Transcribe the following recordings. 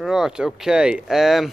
Right, okay. Um,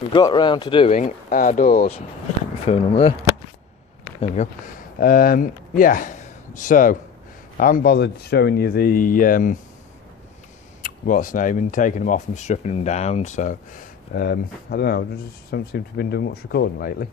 we've got round to doing our doors. Phone on there. There we go. Um, yeah, so I haven't bothered showing you the um, what's name and taking them off and stripping them down. So um, I don't know. Just don't seem to have been doing much recording lately.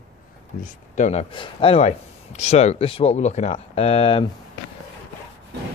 I just don't know. Anyway, so this is what we're looking at. Um,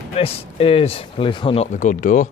this is, believe it or not, the good door.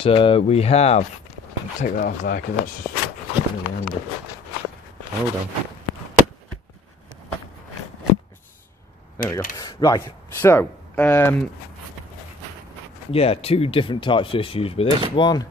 So we have. I'll take that off there because that's just really handy. Hold on. There we go. Right. So, um, yeah, two different types of issues with this. One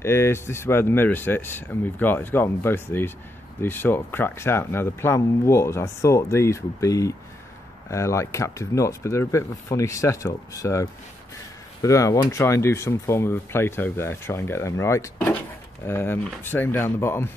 is this is where the mirror sits, and we've got it's got on both of these. These sort of cracks out. Now the plan was I thought these would be uh, like captive nuts, but they're a bit of a funny setup. So, but I, I want to try and do some form of a plate over there, try and get them right. Um, same down the bottom.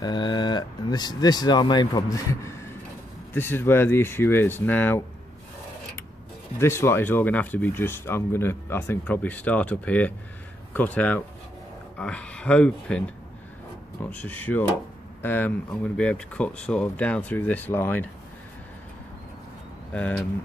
Uh, and this this is our main problem. this is where the issue is now. This lot is all going to have to be just. I'm going to, I think, probably start up here, cut out. I'm hoping, not so sure. Um, I'm going to be able to cut sort of down through this line. Um,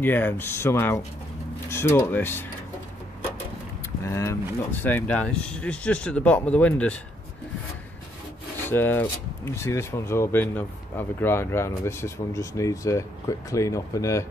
yeah, and somehow sort this. Um, not the same down. It's, it's just at the bottom of the windows. So you see, this one's all been. I've, have a grind round on this. This one just needs a quick clean up and a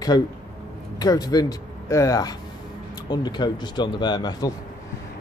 coat, coat of in, uh, undercoat just on the bare metal.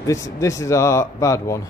This this is our bad one.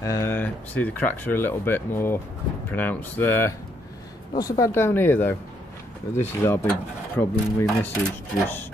Uh, see the cracks are a little bit more pronounced there. Not so bad down here though. But this is our big problem. We is just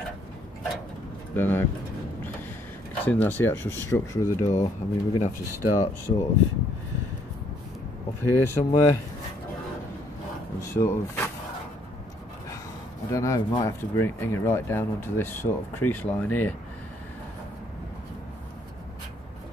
don't know. Considering that's the actual structure of the door. I mean, we're gonna have to start sort of up here somewhere and sort of. I don't know. Might have to bring, bring it right down onto this sort of crease line here.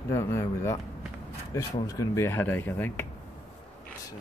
Don't know with that. This one's going to be a headache, I think. So,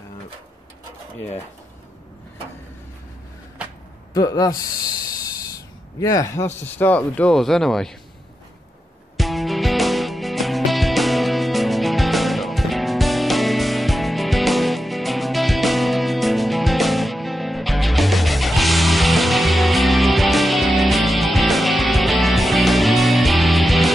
yeah. But that's, yeah, that's the start of the doors anyway.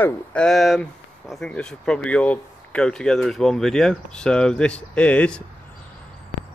So um, I think this will probably all go together as one video. So this is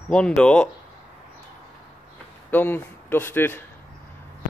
one door done, dusted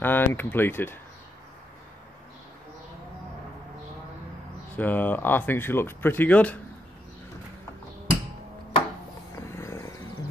and completed. So I think she looks pretty good.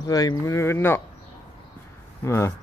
We're not, we're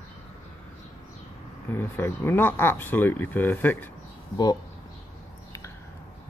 not absolutely perfect, but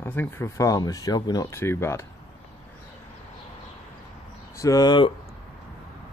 I think for a farmer's job we're not too bad. So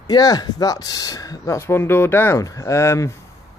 yeah, that's that's one door down. Um,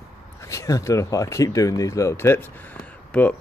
I don't know why I keep doing these little tips, but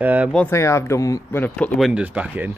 uh, one thing I've done when I've put the windows back in,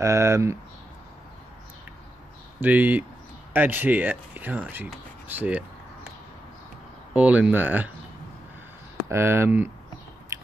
um, the edge here, you can't actually see it, all in there. Um,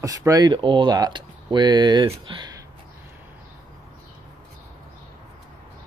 I sprayed all that with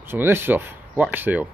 some of this stuff, wax seal.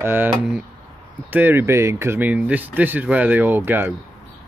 Um, theory being, because I mean, this this is where they all go,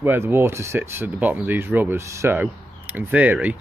where the water sits at the bottom of these rubbers. So, in theory,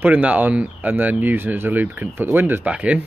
putting that on and then using it as a lubricant to put the windows back in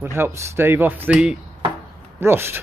would help stave off the rust.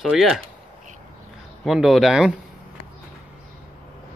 So yeah, one door down.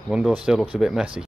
One door still looks a bit messy.